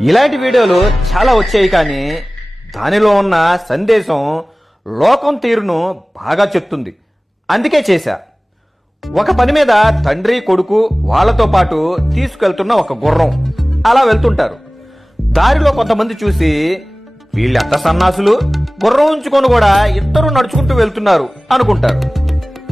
ఇలాంటి వీడియోలు చాలా వచ్చాయి కానీ దానిలో ఉన్న సందేశం లోకం తీరును బాగా చెప్తుంది. అందుకే చేశా. ఒక పని మీద తండ్రి కొడుకు వాళ్ళతో పాటు తీసుకెళ్తున్న ఒక గుర్రం. అలా వెళ్తుంటారు. దారిలో కొంతమంది చూసి వీళ్ళు ఎంత సన్నాసులు? గుర్రం ఉంచుకొని కూడా ఇద్దరు నడుచుకుంటూ వెళ్తున్నారు అనుకుంటారు.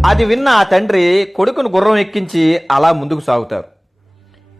అది విన్న ఆ తండ్రి కొడుకును గుర్రం ఎక్కించి అలా ముందుకు సాగుతారు.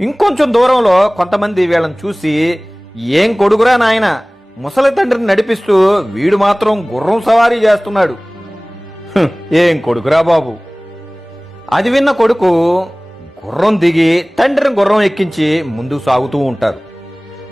ఇంకొంచెం దూరంలో కొంతమంది వీళ్ళని చూసి ఏం కొడుకురా నాయన? ముసలి తండ్రిని నడిపిస్తూ వీడు మాత్రం గుర్రం సవారీ చేస్తున్నాడు. ఏం కొడుకురా బాబు? అది విన్న కొడుకు గుర్రం దిగి తండ్రిని గుర్రం ఎక్కించి ముందుకు సాగుతూ ఉంటారు.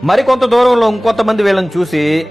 మరి కొంత దూరంలో ఇంకొంతమంది వీళ్ళని చూసి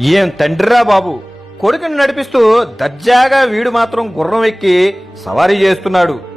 ఏం తండ్రిరా బాబు? కొడుకుని నడిపిస్తూ దర్జాగా వీడు మాత్రం గుర్రం ఎక్కి సవారీ చేస్తున్నాడు.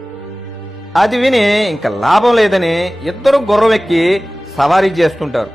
అది విని ఇంకా లాభం లేదని ఇద్దరు గుర్రం ఎక్కి సవారీ చేస్తుంటారు.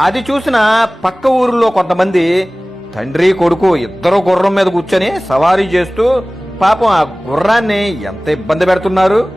అది చూసిన పక్క ఊరిలో కొంతమంది తండ్రి కొడుకు ఇద్దరు గుర్రం మీద కూర్చొని సవారీ చేస్తూ పాపం ఆ గుర్రాన్ని ఎంత ఇబ్బంది పెడుతున్నారు?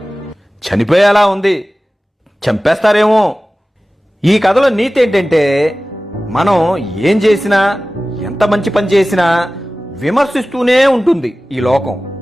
చనిపోయేలా ఉంది. చంపేస్తారేమో. ఈ కథలో నీతి ఏంటంటే మనం ఏం చేసినా ఎంత మంచి పని చేసినా విమర్శిస్తూనే ఉంటుంది ఈ లోకం.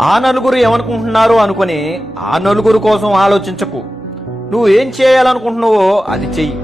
ఆ నలుగురు ఏమనుకుంటున్నారో అనుకొని ఆ నలుగురు కోసం ఆలోచించకు. నువ్వు ఏం చేయాలనుకుంటున్నావో అది చెయ్యి.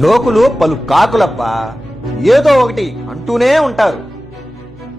లోకులు పలు కాకులబ్బా ఏదో ఒకటి అంటూనే ఉంటారు.